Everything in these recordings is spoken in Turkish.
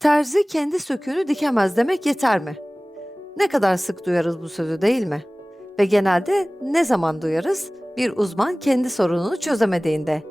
Terzi kendi söküğünü dikemez demek yeter mi? Ne kadar sık duyarız bu sözü değil mi? Ve genelde ne zaman duyarız? Bir uzman kendi sorununu çözemediğinde,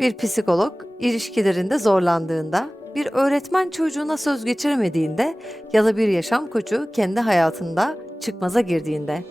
bir psikolog ilişkilerinde zorlandığında, bir öğretmen çocuğuna söz geçiremediğinde ya da bir yaşam koçu kendi hayatında çıkmaza girdiğinde,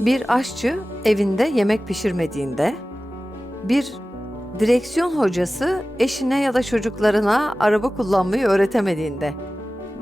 bir aşçı evinde yemek pişirmediğinde, bir direksiyon hocası eşine ya da çocuklarına araba kullanmayı öğretemediğinde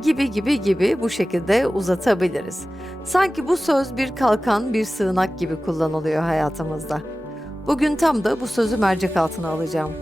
gibi gibi gibi bu şekilde uzatabiliriz. Sanki bu söz bir kalkan, bir sığınak gibi kullanılıyor hayatımızda. Bugün tam da bu sözü mercek altına alacağım.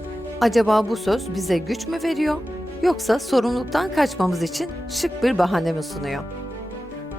Acaba bu söz bize güç mü veriyor yoksa sorumluluktan kaçmamız için şık bir bahane mi sunuyor?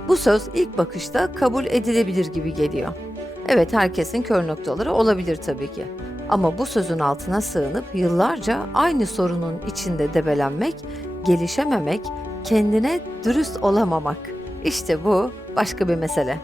Bu söz ilk bakışta kabul edilebilir gibi geliyor. Evet herkesin kör noktaları olabilir tabii ki. Ama bu sözün altına sığınıp yıllarca aynı sorunun içinde debelenmek, gelişememek, kendine dürüst olamamak. İşte bu başka bir mesele.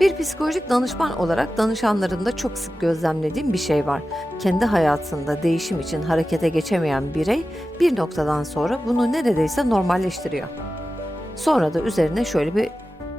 Bir psikolojik danışman olarak danışanlarımda çok sık gözlemlediğim bir şey var. Kendi hayatında değişim için harekete geçemeyen birey bir noktadan sonra bunu neredeyse normalleştiriyor. Sonra da üzerine şöyle bir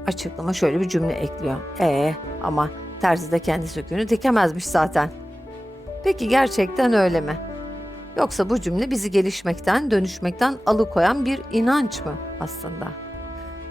açıklama, şöyle bir cümle ekliyor. Ee ama terzi de kendi söküğünü dikemezmiş zaten. Peki gerçekten öyle mi? Yoksa bu cümle bizi gelişmekten, dönüşmekten alıkoyan bir inanç mı aslında?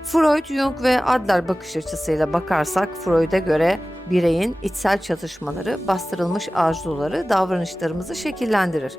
Freud, Jung ve Adler bakış açısıyla bakarsak Freud'a göre bireyin içsel çatışmaları, bastırılmış arzuları davranışlarımızı şekillendirir.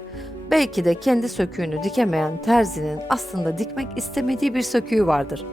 Belki de kendi söküğünü dikemeyen terzinin aslında dikmek istemediği bir söküğü vardır.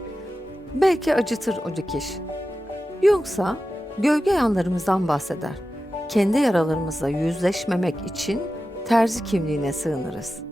Belki acıtır o dikiş. Jungsa gölge yanlarımızdan bahseder. Kendi yaralarımızla yüzleşmemek için terzi kimliğine sığınırız.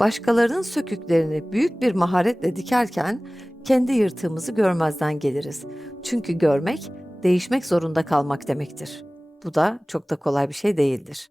Başkalarının söküklerini büyük bir maharetle dikerken kendi yırtığımızı görmezden geliriz. Çünkü görmek, değişmek zorunda kalmak demektir. Bu da çok da kolay bir şey değildir.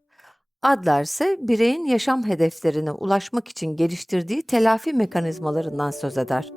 Adler ise bireyin yaşam hedeflerine ulaşmak için geliştirdiği telafi mekanizmalarından söz eder.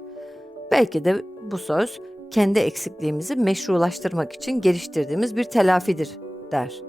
Belki de bu söz kendi eksikliğimizi meşrulaştırmak için geliştirdiğimiz bir telafidir der.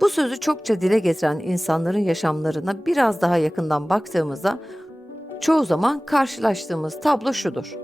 Bu sözü çokça dile getiren insanların yaşamlarına biraz daha yakından baktığımızda çoğu zaman karşılaştığımız tablo şudur.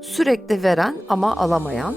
Sürekli veren ama alamayan,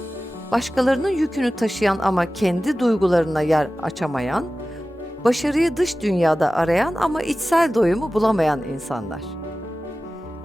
başkalarının yükünü taşıyan ama kendi duygularına yer açamayan, başarıyı dış dünyada arayan ama içsel doyumu bulamayan insanlar.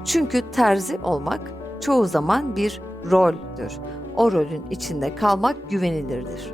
Çünkü terzi olmak çoğu zaman bir roldür. O rolün içinde kalmak güvenilirdir.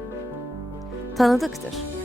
Tanıdıktır.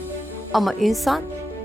Ama insan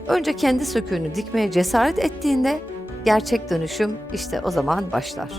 önce kendi söküğünü dikmeye cesaret ettiğinde gerçek dönüşüm işte o zaman başlar.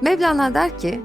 Mevlana der ki,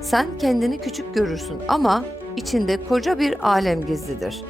sen kendini küçük görürsün ama içinde koca bir alem gizlidir.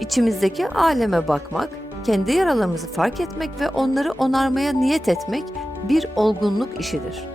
İçimizdeki aleme bakmak, kendi yaralarımızı fark etmek ve onları onarmaya niyet etmek bir olgunluk işidir.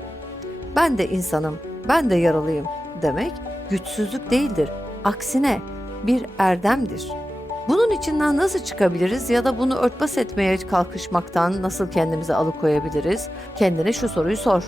Ben de insanım, ben de yaralıyım demek güçsüzlük değildir. Aksine bir erdemdir. Bunun içinden nasıl çıkabiliriz ya da bunu örtbas etmeye kalkışmaktan nasıl kendimizi alıkoyabiliriz? Kendine şu soruyu sor.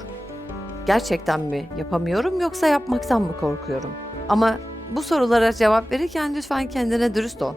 Gerçekten mi yapamıyorum yoksa yapmaktan mı korkuyorum? Ama bu sorulara cevap verirken lütfen kendine dürüst ol.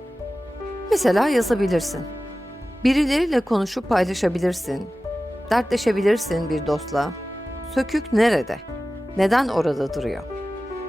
Mesela yazabilirsin. Birileriyle konuşup paylaşabilirsin. Dertleşebilirsin bir dostla. Sökük nerede? Neden orada duruyor?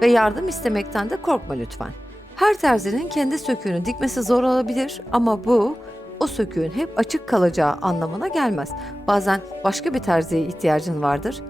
Ve yardım istemekten de korkma lütfen. Her terzinin kendi söküğünü dikmesi zor olabilir ama bu o söküğün hep açık kalacağı anlamına gelmez. Bazen başka bir terziye ihtiyacın vardır.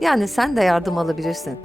Yani sen de yardım alabilirsin.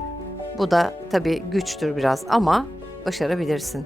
Bu da tabii güçtür biraz ama başarabilirsin.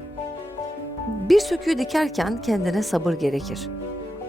Bir söküğü dikerken kendine sabır gerekir.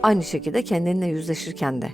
Aynı şekilde kendinle yüzleşirken de.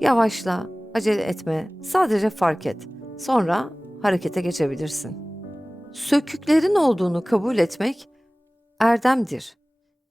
Yavaşla, acele etme, sadece fark et. Sonra harekete geçebilirsin. Söküklerin olduğunu kabul etmek erdemdir.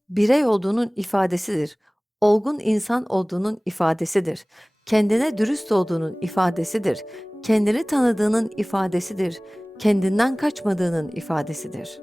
Birey olduğunun ifadesidir. Olgun insan olduğunun ifadesidir. Kendine dürüst olduğunun ifadesidir. Kendini tanıdığının ifadesidir. Kendinden kaçmadığının ifadesidir.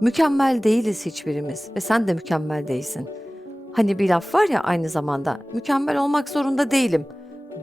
Mükemmel değiliz hiçbirimiz ve sen de mükemmel değilsin. Hani bir laf var ya aynı zamanda mükemmel olmak zorunda değilim.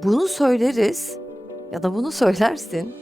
Bunu söyleriz ya da bunu söylersin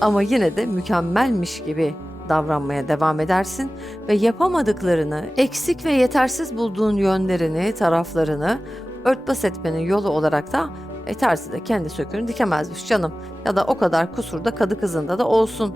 ama yine de mükemmelmiş gibi davranmaya devam edersin ve yapamadıklarını, eksik ve yetersiz bulduğun yönlerini, taraflarını örtbas etmenin yolu olarak da E terzi de kendi söküğünü dikemezmiş canım. Ya da o kadar kusur da kadı kızında da olsun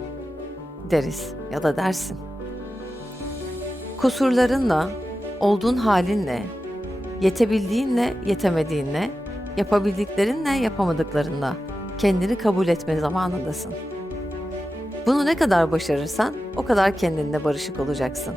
deriz ya da dersin. Kusurlarınla, olduğun halinle, yetebildiğinle, yetemediğinle, yapabildiklerinle, yapamadıklarınla kendini kabul etme zamanındasın. Bunu ne kadar başarırsan o kadar kendinle barışık olacaksın.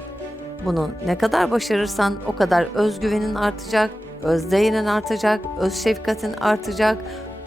Bunu ne kadar başarırsan o kadar özgüvenin artacak, özdeğinin artacak, öz şefkatin artacak,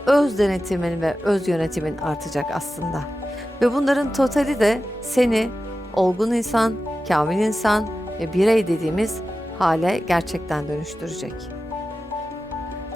öz denetimin ve öz yönetimin artacak aslında. Ve bunların totali de seni olgun insan, kamil insan ve birey dediğimiz hale gerçekten dönüştürecek.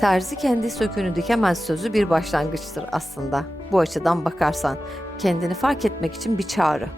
Terzi kendi söküğünü dikemez sözü bir başlangıçtır aslında. Bu açıdan bakarsan kendini fark etmek için bir çağrı.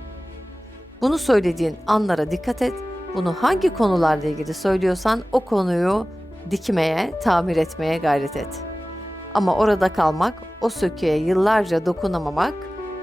Bunu söylediğin anlara dikkat et. Bunu hangi konularla ilgili söylüyorsan o konuyu dikmeye, tamir etmeye gayret et. Ama orada kalmak, o söküğe yıllarca dokunamamak,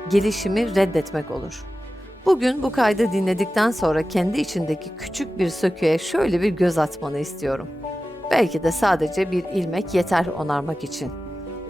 gelişimi reddetmek olur. Bugün bu kaydı dinledikten sonra kendi içindeki küçük bir söküğe şöyle bir göz atmanı istiyorum. Belki de sadece bir ilmek yeter onarmak için.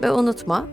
Ve unutma,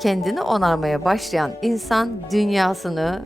kendini onarmaya başlayan insan dünyasını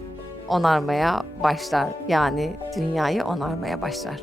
onarmaya başlar. Yani dünyayı onarmaya başlar.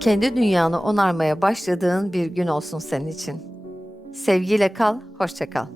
Kendi dünyanı onarmaya başladığın bir gün olsun senin için. Sevgiyle kal, hoşça kal.